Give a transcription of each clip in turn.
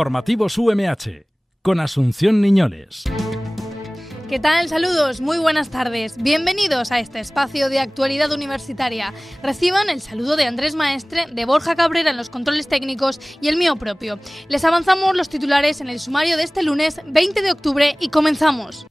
Informativos UMH con Asunción Niñoles. ¿Qué tal? Saludos, muy buenas tardes. Bienvenidos a este espacio de actualidad universitaria. Reciban el saludo de Andrés Maestre, de Borja Cabrera en los controles técnicos y el mío propio. Les avanzamos los titulares en el sumario de este lunes 20 de octubre y comenzamos.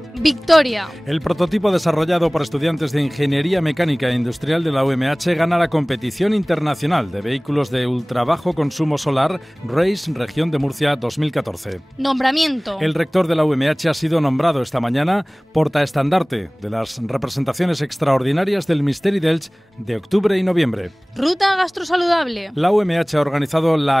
Victoria. El prototipo desarrollado por estudiantes de Ingeniería Mecánica e Industrial de la UMH gana la competición internacional de vehículos de ultra bajo consumo solar Race Región de Murcia 2014. Nombramiento. El rector de la UMH ha sido nombrado esta mañana portaestandarte de las representaciones extraordinarias del Misteri d'Elx de octubre y noviembre. Ruta gastrosaludable. La UMH ha organizado la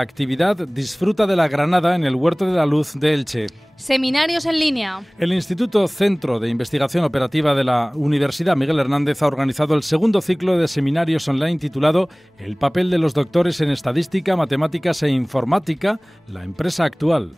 actividad Disfruta de la Granada en el Huerto de la Luz de Elche. Seminarios en línea. El Instituto Centro de Investigación Operativa de la Universidad Miguel Hernández ha organizado el segundo ciclo de seminarios online titulado El papel de los doctores en estadística, matemáticas e informática, la empresa actual.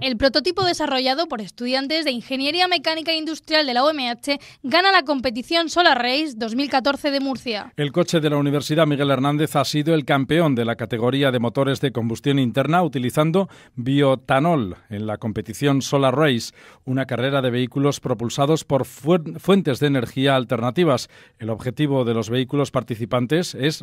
El prototipo desarrollado por estudiantes de Ingeniería Mecánica e Industrial de la UMH gana la competición Solar Race 2014 de Murcia. El coche de la Universidad Miguel Hernández ha sido el campeón de la categoría de motores de combustión interna utilizando biotanol en la competición Solar Race, una carrera de vehículos propulsados por fuentes de energía alternativas. El objetivo de los vehículos participantes es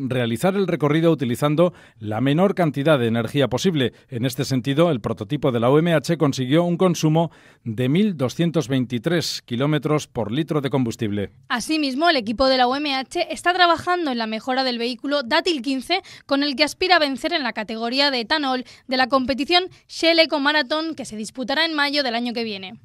realizar el recorrido utilizando la menor cantidad de energía posible. En este sentido, el prototipo de la UMH consiguió un consumo de 1.223 kilómetros por litro de combustible. Asimismo, el equipo de la UMH está trabajando en la mejora del vehículo Dátil 15, con el que aspira a vencer en la categoría de etanol de la competición Shell Eco Marathon que se disputará en mayo del año que viene.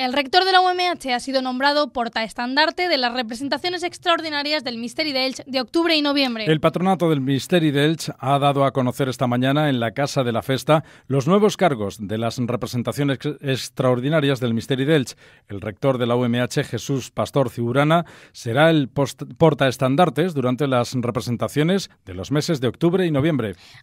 El rector de la UMH ha sido nombrado portaestandarte de las representaciones extraordinarias del Misteri de Elche de octubre y noviembre. El patronato del Misteri de Elche ha dado a conocer esta mañana en la Casa de la Festa los nuevos cargos de las representaciones extraordinarias del Misteri de Elche. El rector de la UMH, Jesús Pastor Ciburana, será el portaestandartes durante las representaciones de los meses de octubre y noviembre.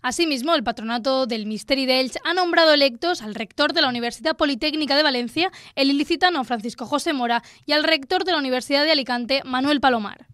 Asimismo, el patronato del Misteri de Elche ha nombrado electos al rector de la Universidad Politécnica de Valencia, el Citano Francisco José Mora y al rector de la Universidad de Alicante, Manuel Palomar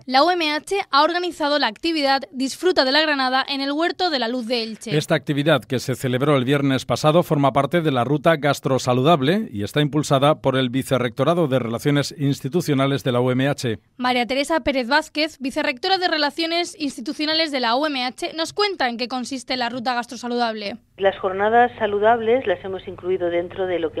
la UMH ha organizado la actividad Disfruta de la Granada en el Huerto de la Luz de Elche. Esta actividad, que se celebró el viernes pasado, forma parte de la ruta gastrosaludable y está impulsada por el Vicerrectorado de Relaciones Institucionales de la UMH. María Teresa Pérez Vázquez, vicerrectora de Relaciones Institucionales de la UMH, nos cuenta en qué consiste la ruta gastrosaludable. Las jornadas saludables las hemos incluido dentro de lo que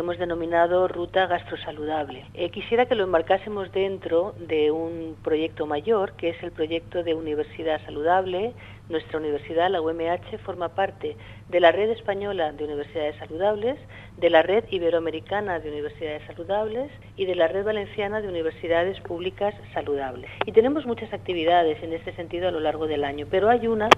hemos denominado ruta gastrosaludable. Eh, quisiera que lo embarcásemos dentro de un proyecto mayor que es el proyecto de Universidad Saludable. Nuestra universidad, la UMH, forma parte de la Red Española de Universidades Saludables, de la Red Iberoamericana de Universidades Saludables y de la Red Valenciana de Universidades Públicas Saludables. Y tenemos muchas actividades en este sentido a lo largo del año, pero hay una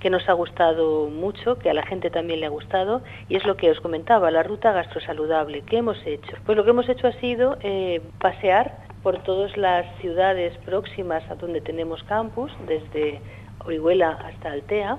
que nos ha gustado mucho, que a la gente también le ha gustado, y es lo que os comentaba, la ruta gastrosaludable. ¿Qué hemos hecho? Pues lo que hemos hecho ha sido eh, pasear por todas las ciudades próximas a donde tenemos campus, desde Orihuela hasta Altea,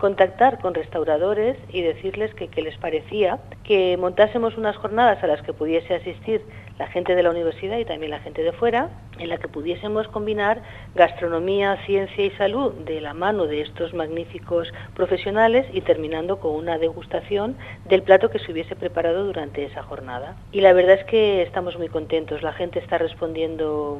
contactar con restauradores y decirles que, les parecía que montásemos unas jornadas a las que pudiese asistir la gente de la universidad y también la gente de fuera, en la que pudiésemos combinar gastronomía, ciencia y salud de la mano de estos magníficos profesionales y terminando con una degustación del plato que se hubiese preparado durante esa jornada. Y la verdad es que estamos muy contentos, la gente está respondiendo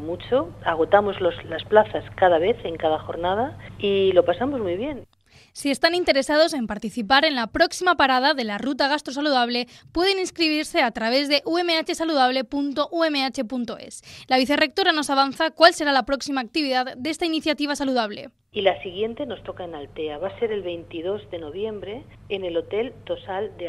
mucho, agotamos las plazas cada vez en cada jornada y lo pasamos muy bien. Si están interesados en participar en la próxima parada de la Ruta Gastrosaludable, pueden inscribirse a través de umhsaludable.umh.es. La vicerrectora nos avanza cuál será la próxima actividad de esta iniciativa saludable. Y la siguiente nos toca en Altea. Va a ser el 22 de noviembre en el Hotel Tosal de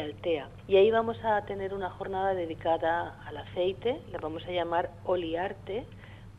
Altea. Y ahí vamos a tener una jornada dedicada al aceite, la vamos a llamar Oliarte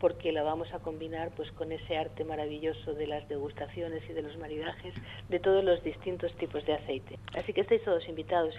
porque la vamos a combinar pues con ese arte maravilloso de las degustaciones y de los maridajes de todos los distintos tipos de aceite. Así que estáis todos invitados.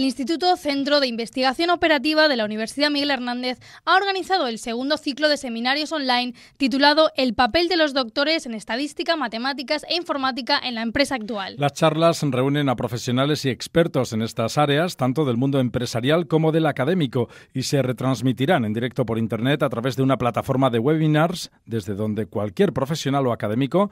Instituto Centro de Investigación Operativa de la Universidad Miguel Hernández ha organizado el segundo ciclo de seminarios online titulado El papel de los doctores en estadística, matemáticas e informática en la empresa actual. Las charlas reúnen a profesionales y expertos en estas áreas, tanto del mundo empresarial como del académico, y se retransmitirán en directo por Internet a través de una plataforma de webinars, desde donde cualquier profesional o académico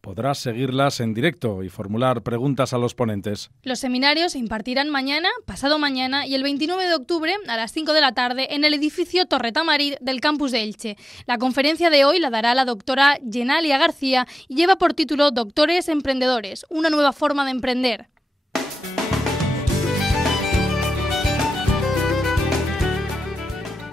podrá seguirlas en directo y formular preguntas a los ponentes. Los seminarios se impartirán mañana, pasado mañana y el 29 de octubre a las 5 de la tarde en el edificio Torre Tamarit del campus de Elche. La conferencia de hoy la dará la doctora Genalia García y lleva por título Doctores Emprendedores, una nueva forma de emprender.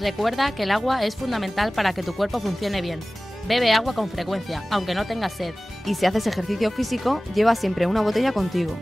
Recuerda que el agua es fundamental para que tu cuerpo funcione bien. Bebe agua con frecuencia, aunque no tengas sed. Y si haces ejercicio físico, lleva siempre una botella contigo.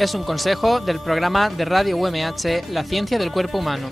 Es un consejo del programa de Radio UMH La ciencia del cuerpo humano.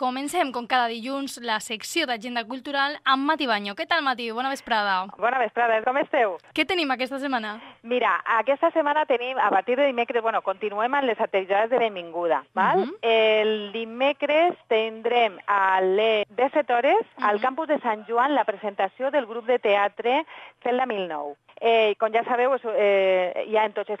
Comencem, com cada dilluns, la secció d'agenda cultural amb Mati Banyo. Què tal, Mati? Bona vesprada. Bona vesprada, com esteu? Què tenim aquesta setmana? Mira, aquesta setmana tenim, a partir de dimecres, bueno, continuem amb les activitats de benvinguda, val? Mhm. El dimecres tindrem a les 17 hores al Mhm. campus de Sant Joan la presentació del grup de teatre Celda 1009. Eh, com ja sabeu, és, eh, hi ha en tots els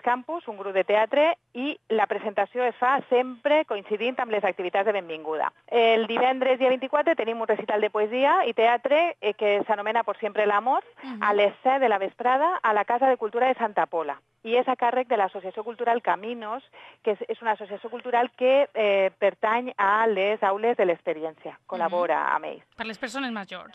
campus un grup de teatre i la presentació es fa sempre coincidint amb les activitats de benvinguda. El divendres dia 24 tenim un recital de poesia i teatre eh, que s'anomena Por siempre el amor Mhm. a les 7 de la vesprada a la Casa de Cultura de Santa Pola. I és a càrrec de l'Associació Cultural Caminos, que és, és una associació cultural que eh, pertany a les aules de l'experiència, col·labora amb ells. Per les persones majors.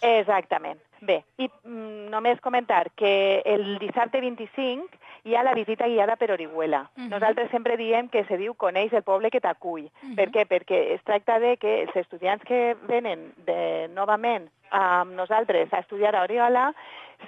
Exactament. Bé, i mm, només comentar que el dissabte 25 hi ha la visita guiada per Orihuela. Mhm. Nosaltres sempre diem que se diu coneix el poble que t'acull. Mhm. Per què? Perquè es tracta de que els estudiants que venen de, novament amb nosaltres a estudiar a Oriola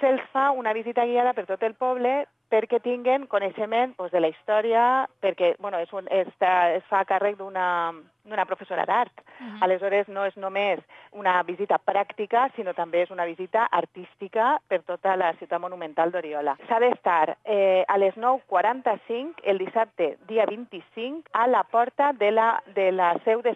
se'ls fa una visita guiada per tot el poble perquè tinguen coneixement doncs, de la història, perquè bueno, és un, està, es fa càrrec d'una professora d'art. Mhm. Aleshores, no és només una visita pràctica, sinó també és una visita artística per tota la ciutat monumental d'Oriola. S'ha d'estar eh, a les 9.45 el dissabte, dia 25, a la porta de la, de la seu de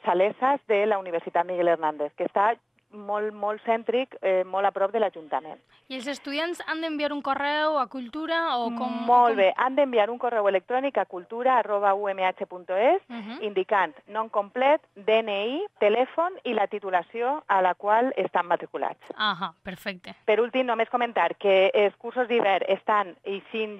Saleses de la Universitat Miguel Hernández, que està molt, molt cèntric, eh, molt a prop de l'Ajuntament. I els estudiants han d'enviar un correu a Cultura o com... Molt bé, han d'enviar un correu electrònic a cultura.umh.es Mhm. indicant nom complet, DNI, telèfon i la titulació a la qual estan matriculats. Ahà, perfecte. Per últim, només comentar que els cursos d'hivern estan eixint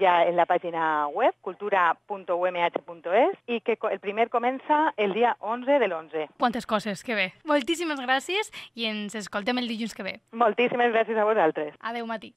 ja en la pàgina web, cultura.umh.es, i que el primer comença el dia 11 de l'11. Quantes coses, que bé. Moltíssimes gràcies i ens escoltem el dilluns que ve. Moltíssimes gràcies a vosaltres. Adeu, Mati.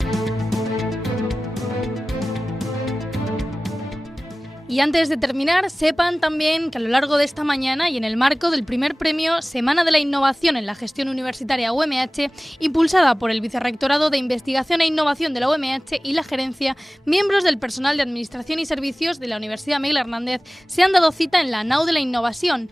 Y antes de terminar, sepan también que a lo largo de esta mañana y en el marco del primer premio Semana de la Innovación en la Gestión Universitaria UMH, impulsada por el Vicerrectorado de Investigación e Innovación de la UMH y la Gerencia, miembros del personal de Administración y Servicios de la Universidad Miguel Hernández se han dado cita en la NAU de la Innovación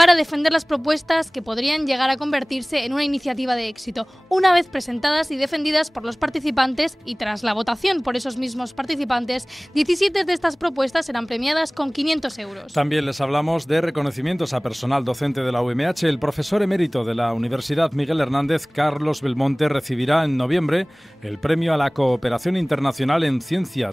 para defender las propuestas que podrían llegar a convertirse en una iniciativa de éxito, una vez presentadas y defendidas por los participantes y tras la votación por esos mismos participantes, 17 de estas propuestas serán premiadas con 500 euros. También les hablamos de reconocimientos a personal docente de la UMH. El profesor emérito de la Universidad Miguel Hernández, Carlos Belmonte, recibirá en noviembre el premio a la cooperación internacional en ciencia,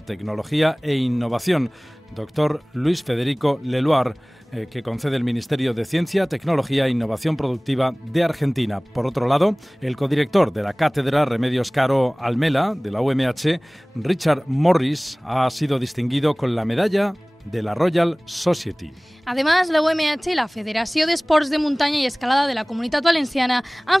tecnología e innovación. Doctor Luis Federico Leluar eh, que concede el Ministerio de Ciencia, Tecnología e Innovación Productiva de Argentina. Por otro lado, el codirector de la Cátedra Remedios Caro Almela de la UMH, Richard Morris, ha sido distinguido con la medalla de la Royal Society. Además, la UMH y la Federación de Sports de Montaña y Escalada de la Comunidad Valenciana han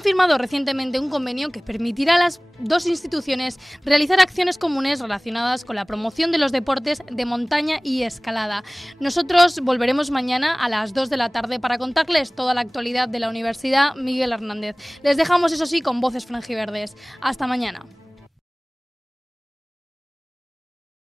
firmado recientemente un convenio que permitirá a las dos instituciones realizar acciones comunes relacionadas con la promoción de los deportes de montaña y escalada. Nosotros volveremos mañana a las 2 de la tarde para contarles toda la actualidad de la Universidad Miguel Hernández. Les dejamos, eso sí, con voces franjiverdes. Hasta mañana.